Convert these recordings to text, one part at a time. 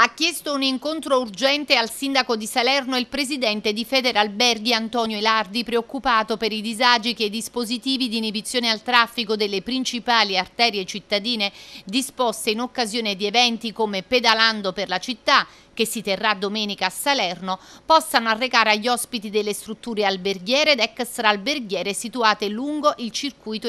Ha chiesto un incontro urgente al sindaco di Salerno il presidente di Federalberghi Antonio Ilardi, preoccupato per i disagi che i dispositivi di inibizione al traffico delle principali arterie cittadine disposte in occasione di eventi come Pedalando per la città, che si terrà domenica a Salerno, possano arrecare agli ospiti delle strutture alberghiere ed extraalberghiere situate lungo il circuito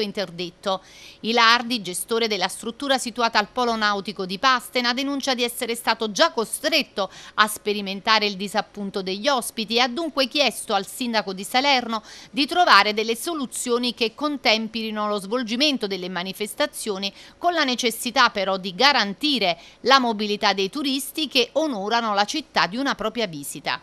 interdetto. Ilardi, gestore della struttura situata al polo nautico di Pastena, denuncia di essere stato già costretto a sperimentare il disappunto degli ospiti e ha dunque chiesto al sindaco di Salerno di trovare delle soluzioni che contemplino lo svolgimento delle manifestazioni con la necessità però di garantire la mobilità dei turisti che onorano onorano la città di una propria visita.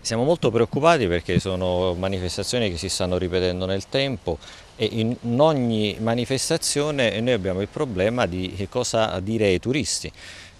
Siamo molto preoccupati perché sono manifestazioni che si stanno ripetendo nel tempo e in ogni manifestazione noi abbiamo il problema di cosa dire ai turisti.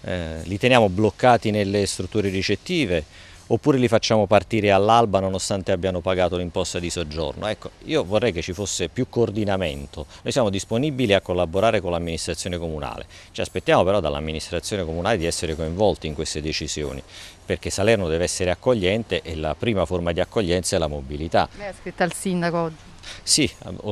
Eh, li teniamo bloccati nelle strutture ricettive, oppure li facciamo partire all'alba nonostante abbiano pagato l'imposta di soggiorno. Ecco, io vorrei che ci fosse più coordinamento, noi siamo disponibili a collaborare con l'amministrazione comunale, ci aspettiamo però dall'amministrazione comunale di essere coinvolti in queste decisioni, perché Salerno deve essere accogliente e la prima forma di accoglienza è la mobilità. Lei ha scritto al sindaco oggi? Sì, ho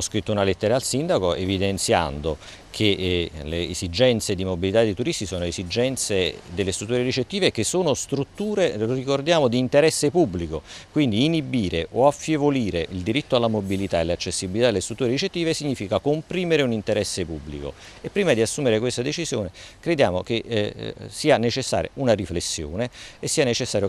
scritto una lettera al sindaco evidenziando che eh, le esigenze di mobilità dei turisti sono esigenze delle strutture ricettive che sono strutture, lo ricordiamo, di interesse pubblico, quindi inibire o affievolire il diritto alla mobilità e l'accessibilità delle strutture ricettive significa comprimere un interesse pubblico e prima di assumere questa decisione crediamo che eh, eh sia necessaria una riflessione e sia necessario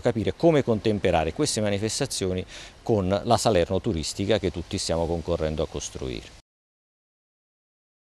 capire come contemperare queste manifestazioni con la Salerno turistica che tutti stiamo concorrendo a costruire.